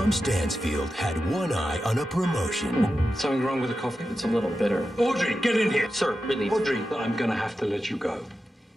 Tom Stansfield had one eye on a promotion. Something wrong with the coffee? It's a little bitter. Audrey, get in here. Sir, really. Audrey, I'm gonna have to let you go.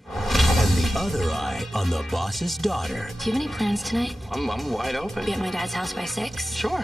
And the other eye on the boss's daughter. Do you have any plans tonight? I'm, I'm wide open. Be at my dad's house by six? Sure.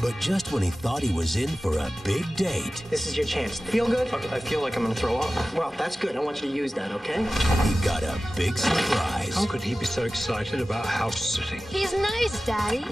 But just when he thought he was in for a big date, This is your chance. Feel good? Fuck, I feel like I'm gonna throw up. Well, that's good. I want you to use that, okay? he got a big surprise. How could he be so excited about house sitting? He's nice, Daddy.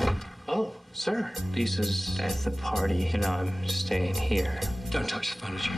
Oh, sir. Lisa's at the party, and I'm staying here. Don't touch the furniture.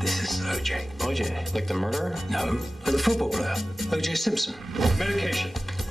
This is OJ. OJ, like the murderer? No, Like the football player, OJ Simpson. Medication,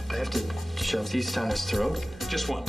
I have to shove these down his throat. just one.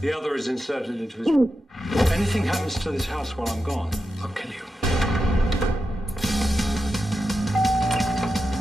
The other is inserted into his. If anything happens to this house while I'm gone, I'll kill you.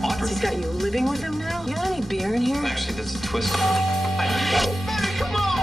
Audrey. He's got you living with him now? You got any beer in here? Actually, that's a twist. Hey, come on!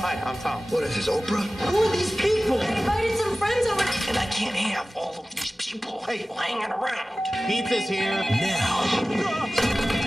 Hi, I'm Tom. What is this, Oprah? Who are these people? I Invited some friends over. And I can't have all of these people hanging around. Pizza's here. Now,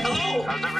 Hello?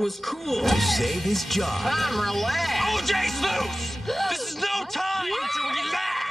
Was cool. to save his job I'm relaxed. OJ's loose! This is no time to relax!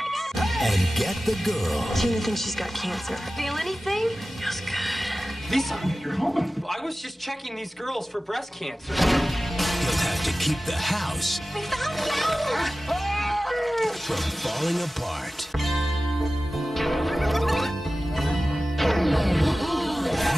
and get the girl Tina thinks she's got cancer. Feel anything? Feels good. Lisa, you're home. I was just checking these girls for breast cancer. he'll have to keep the house We found you! from falling apart.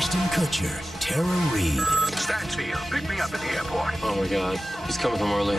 Ashton Kutcher, Tara Reid, Stansfield, pick me up at the airport. Oh my god, he's coming home early.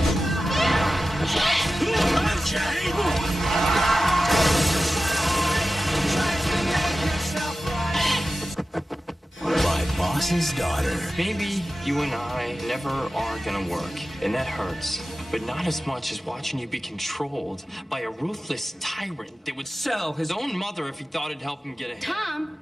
my boss's daughter. Maybe you and I never are gonna work, and that hurts. But not as much as watching you be controlled by a ruthless tyrant that would sell his own mother if he thought it'd help him get ahead. Tom,